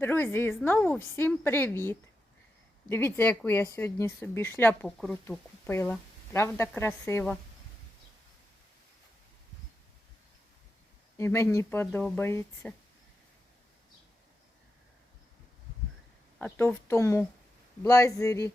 Друзі, знову всім привіт! Дивіться, яку я сьогодні собі шляпу круту купила. Правда, красива. І мені подобається. А то в тому блайзері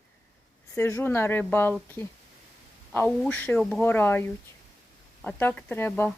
сижу на рибалці, а уші обгорають. А так треба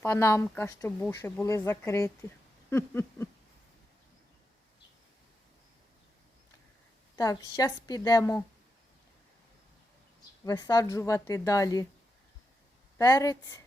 панамка, щоб уші були закриті. Так, зараз підемо висаджувати далі перець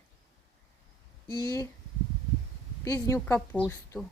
і пізню капусту.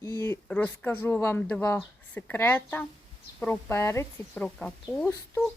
І розкажу вам два секрета про перець і про капусту,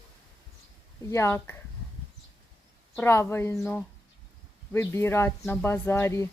як правильно вибирати на базарі.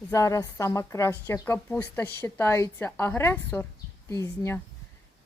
Зараз сама краща капуста вважається агресор пізня.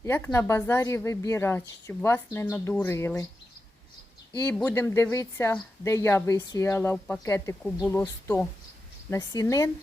Як на базарі вибирати, щоб вас не надурили. І будемо дивитися, де я висіяла в пакетику було 100 насінин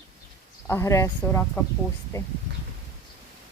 агресора капусти.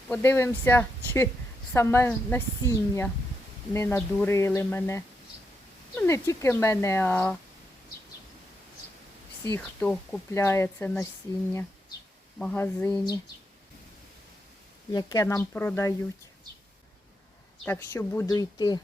Подивимося, чи саме насіння не надурили мене. Ну, не тільки мене, а всі, хто купляє це насіння в магазині, яке нам продають. Так що буду йти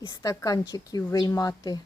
із стаканчиків виймати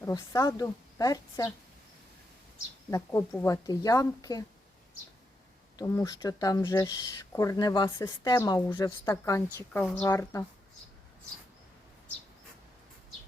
розсаду, перця, накопувати ямки, тому що там же ж корнева система вже в стаканчиках гарна.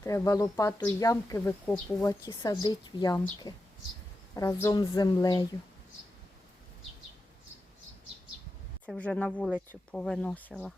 Треба лопатою ямки викопувати і садити в ямки разом з землею. Це вже на вулицю повиносила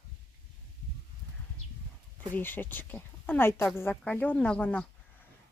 трішечки. Вона і так закальонна, вона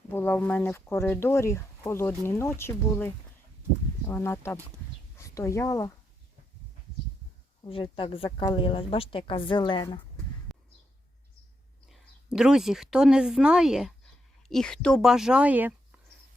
була в мене в коридорі, холодні ночі були. Вона там стояла, вже так закалилась. Бачите, яка зелена. Друзі, хто не знає і хто бажає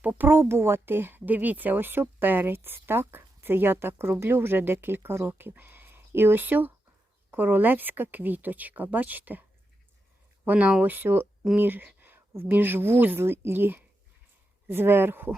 попробувати, дивіться, ось перець, так? Це я так роблю вже декілька років. І ось о королевська квіточка, бачите? Вона ось о між, в міжвузлі зверху.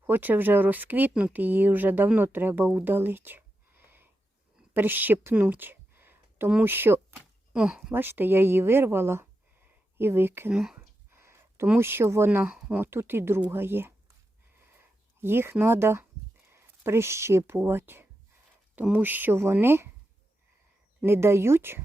Хоче вже розквітнути, її вже давно треба удалити, прищепнути. Тому що, о, бачите, я її вирвала і викину. Тому що вона, о, тут і друга є. Їх треба прищипувати, тому що вони не дають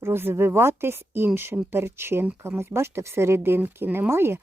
розвиватись іншим перчинкам. Ось бачите, всерединки немає,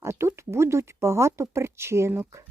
а тут будуть багато перчинок.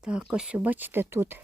Так, ось, бачите, тут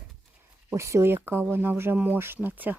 ось яка вона вже мощна, ця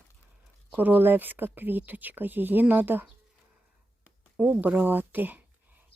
королевська квіточка. Її треба убрати.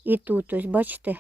І тут, ось, бачите,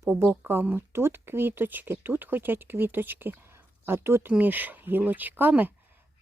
по бокам тут квіточки, тут хочуть квіточки, а тут між гілочками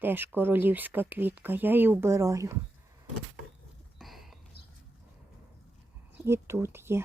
теж королівська квітка. Я її убираю. І тут є.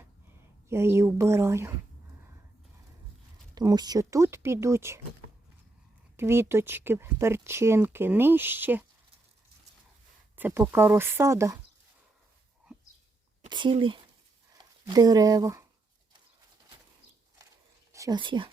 Я її убираю. Тому що тут підуть квіточки, перчинки нижче. Це поки розсада цілі дерева. Зараз я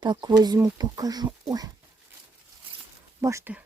так возьму, покажу. Ой, бачите,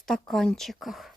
стаканчиках.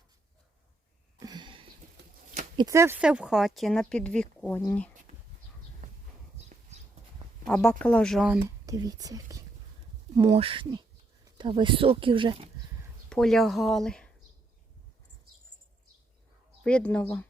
І це все в хаті на підвіконні. А баклажани, дивіться, які мощні та високі вже полягали. Видно вам?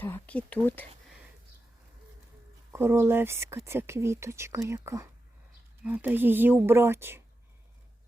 Так, і тут королевська ця квіточка, яка. Треба її убрати.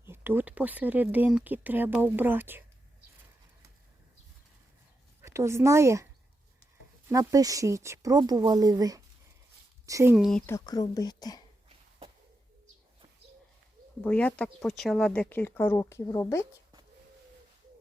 І тут посерединки треба убрати. Хто знає, напишіть, пробували ви чи ні так робити. Бо я так почала декілька років робити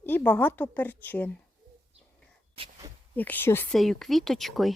і багато перчин. Якщо з цією квіточкою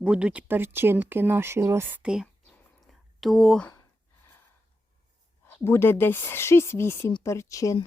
будуть перчинки наші рости, то буде десь 6-8 перчин.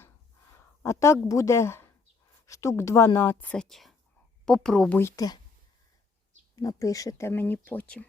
А так буде штук 12. Попробуйте. Напишете мені потім,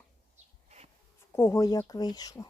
в кого як вийшло.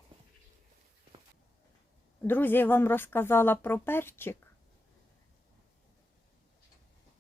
Друзі, я вам розказала про перчик,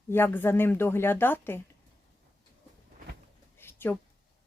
як за ним доглядати, щоб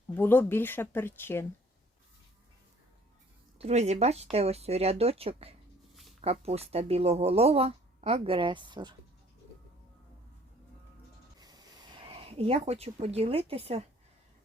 було більше перчин. Друзі, бачите, ось рядочок капуста білоголова, агресор. Я хочу поділитися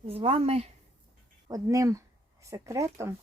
з вами одним секретом.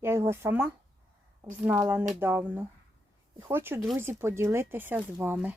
Я його сама знала недавно. І хочу, друзі, поділитися з вами,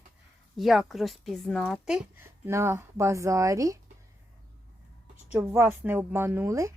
як розпізнати на базарі, щоб вас не обманули,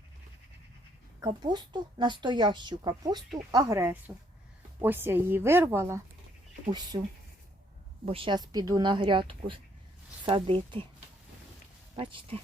капусту, настоящу капусту агресор. Ось я її вирвала усю, бо зараз піду на грядку садити. Бачите?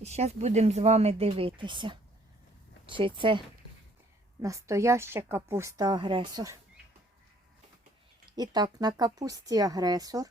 І зараз будемо з вами дивитися, чи це настояща капуста агресор. І так, на капусті агресор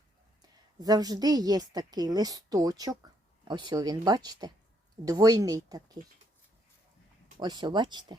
завжди є такий листочок. Ось він, бачите? Двойний такий. Ось, бачите?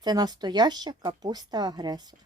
Це настояща капуста агресор.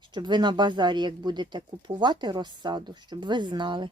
Щоб ви на базарі, як будете купувати розсаду, щоб ви знали.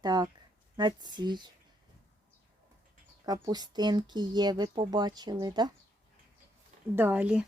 Так, на цій капустинки є, ви побачили, так? Да? Далі.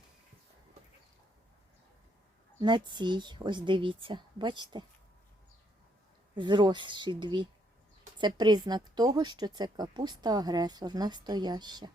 На цій, ось дивіться, бачите? Зросші дві. Це признак того, що це капуста агресор, настояща.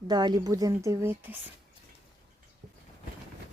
Далі будемо дивитись.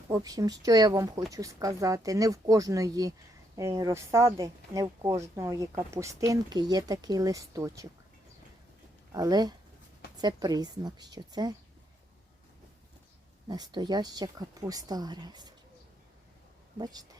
В общем, що я вам хочу сказати, не в кожної е, розсади, не в кожної капустинки є такий листочок. Але це признак, що це настояща капуста агресор. Бачите?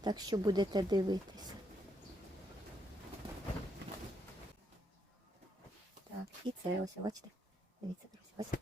Так що будете дивитися. Так, і це ось, бачите? Дивіться, друзі, бачите?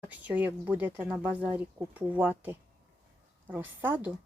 Так що, як будете на базарі купувати розсаду,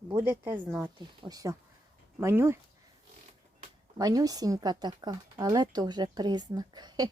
будете знати. Ось, маню, манюсінька така, але теж признак.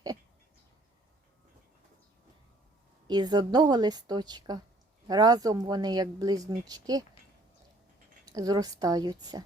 І з одного листочка разом вони, як близнючки, зростаються.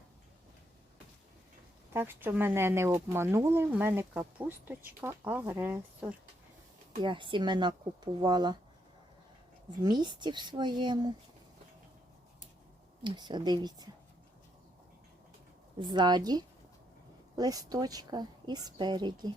Так що мене не обманули, в мене капусточка агресор. Я сімена купувала в місті в своєму. Ось, дивіться. Ззаді листочка і спереді.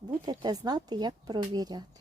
Будете знати, як провіряти.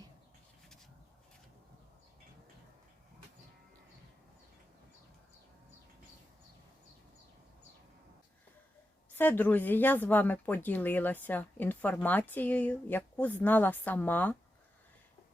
Все, друзі, я з вами поділилася інформацією, яку знала сама,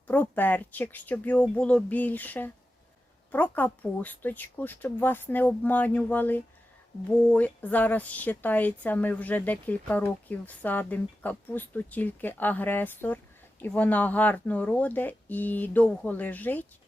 про перчик, щоб його було більше, про капусточку, щоб вас не обманювали, бо зараз вважається, ми вже декілька років садимо капусту тільки агресор, і вона гарно роде і довго лежить.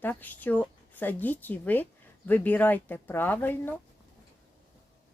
Так що садіть і ви, вибирайте правильно,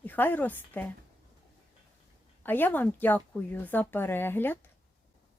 і хай росте. А я вам дякую за перегляд.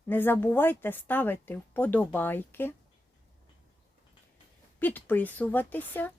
Не забувайте ставити вподобайки, підписуватися.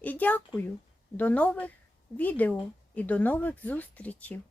І дякую. До нових відео і до нових зустрічей.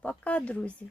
Пока, друзі!